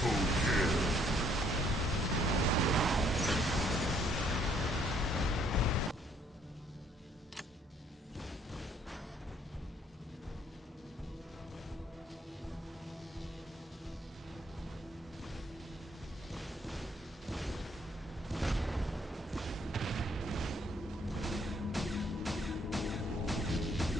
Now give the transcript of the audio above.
Triple kill.